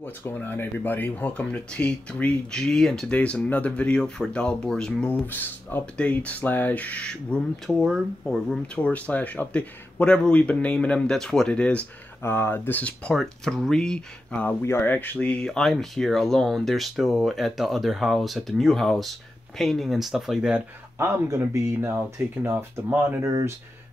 What's going on everybody? Welcome to T3G and today's another video for Dalibor's Moves update slash room tour or room tour slash update. Whatever we've been naming them, that's what it is. Uh, this is part three. Uh, we are actually, I'm here alone. They're still at the other house, at the new house, painting and stuff like that. I'm gonna be now taking off the monitors,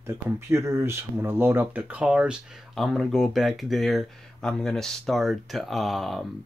the computers. I'm gonna load up the cars. I'm gonna go back there I'm gonna start um,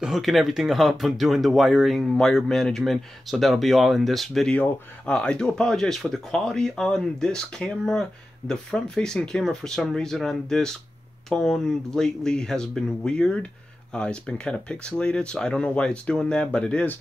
hooking everything up and doing the wiring, wire management. So that'll be all in this video. Uh, I do apologize for the quality on this camera. The front facing camera for some reason on this phone lately has been weird. Uh, it's been kind of pixelated, so I don't know why it's doing that, but it is.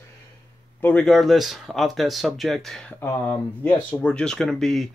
But regardless, off that subject, um, yeah, so we're just going to be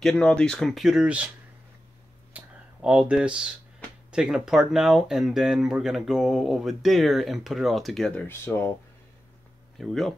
getting all these computers all this taken apart now and then we're gonna go over there and put it all together. So here we go.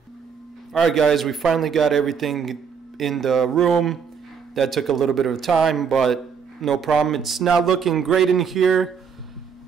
All right guys we finally got everything in the room. That took a little bit of time but no problem. It's not looking great in here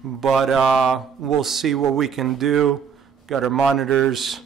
but uh, we'll see what we can do. Got our monitors.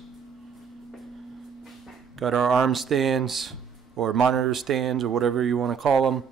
Got our arm stands or monitor stands or whatever you want to call them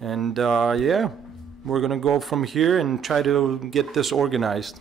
and uh, yeah, we're gonna go from here and try to get this organized.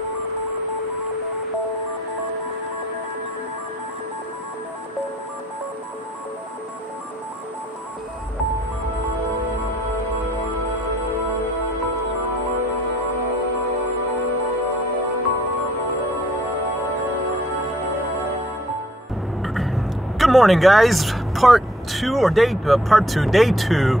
Morning guys. Part two or day uh, part two day two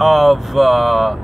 of uh,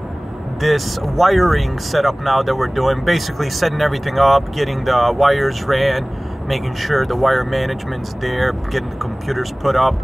this wiring setup now that we're doing. Basically setting everything up getting the wires ran making sure the wire management's there getting the computers put up.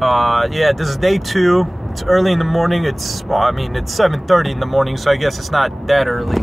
Uh, yeah this is day two. It's early in the morning. It's well I mean it's 7:30 in the morning so I guess it's not that early.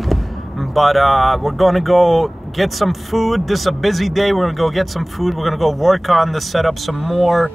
But uh, we're gonna go get some food. This is a busy day. We're gonna go get some food. We're gonna go work on the setup some more.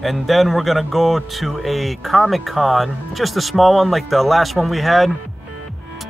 And then we're gonna go to a Comic Con, just a small one like the last one we had.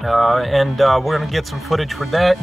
Uh, and uh, we're gonna get some footage for that.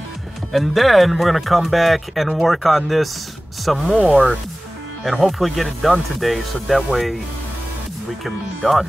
And then we're gonna come back and work on this some more and hopefully get it done today so that way we can be done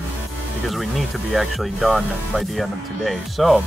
because we need to be actually done by the end of today. So,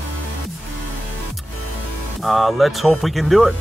uh, let's hope we can do it.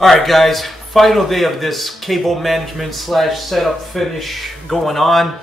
All right, guys, final day of this cable management slash setup finish going on.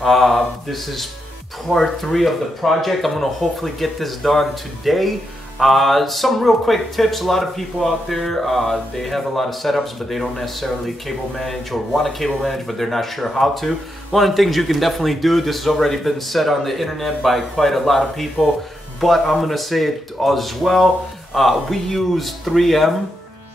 Uh, this is part three of the project. I'm gonna hopefully get this done today. Uh, some real quick tips, a lot of people out there, uh, they have a lot of setups, but they don't necessarily cable manage or want to cable manage, but they're not sure how to. One of the things you can definitely do, this has already been said on the internet by quite a lot of people, but I'm going to say it as well. Uh, we use 3M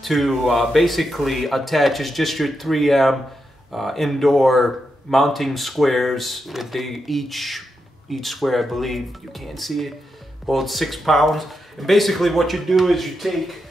to uh, basically attach, it's just your 3M uh, indoor mounting squares. They each, each square, I believe, you can't see it, holds six pounds. And basically what you do is you take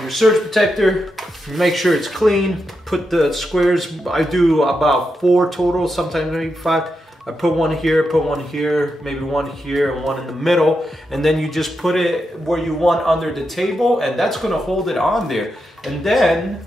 your surge protector, make sure it's clean, put the squares, I do about four total, sometimes maybe five. I put one here, put one here, maybe one here and one in the middle. And then you just put it where you want under the table and that's gonna hold it on there. And then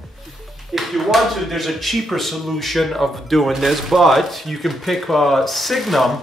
if you want to, there's a cheaper solution of doing this, but you can pick a Signum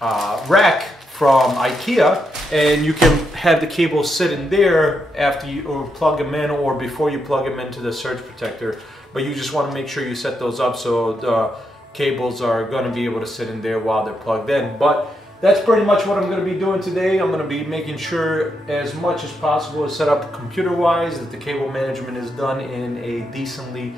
uh, rack from IKEA and you can have the cable sit in there after you or plug them in or before you plug them into the surge protector but you just want to make sure you set those up so the cables are going to be able to sit in there while they're plugged in but that's pretty much what I'm going to be doing today. I'm going to be making sure as much as possible to set up computer wise that the cable management is done in a decently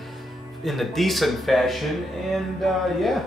in a decent fashion. And uh, yeah.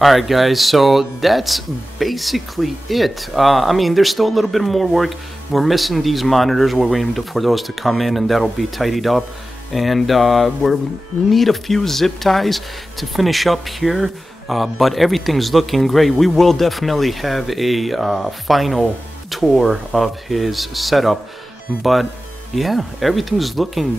All right, guys, so that's basically it. Uh, I mean, there's still a little bit more work. We're missing these monitors. We're waiting for those to come in, and that'll be tidied up. And uh, we need a few zip ties to finish up here, uh, but everything's looking great. We will definitely have a uh, final tour of his setup, but yeah, everything's looking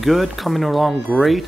good, coming along great.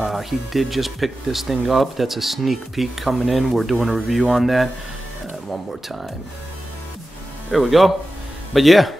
Uh, he did just pick this thing up. That's a sneak peek coming in. We're doing a review on that. Uh, one more time. There we go. But yeah,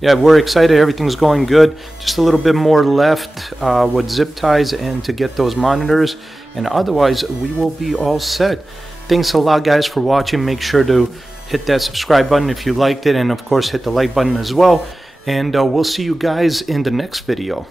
yeah, we're excited. Everything's going good. Just a little bit more left uh, with zip ties and to get those monitors. And otherwise, we will be all set. Thanks a lot, guys, for watching. Make sure to hit that subscribe button if you liked it. And of course, hit the like button as well. And uh, we'll see you guys in the next video.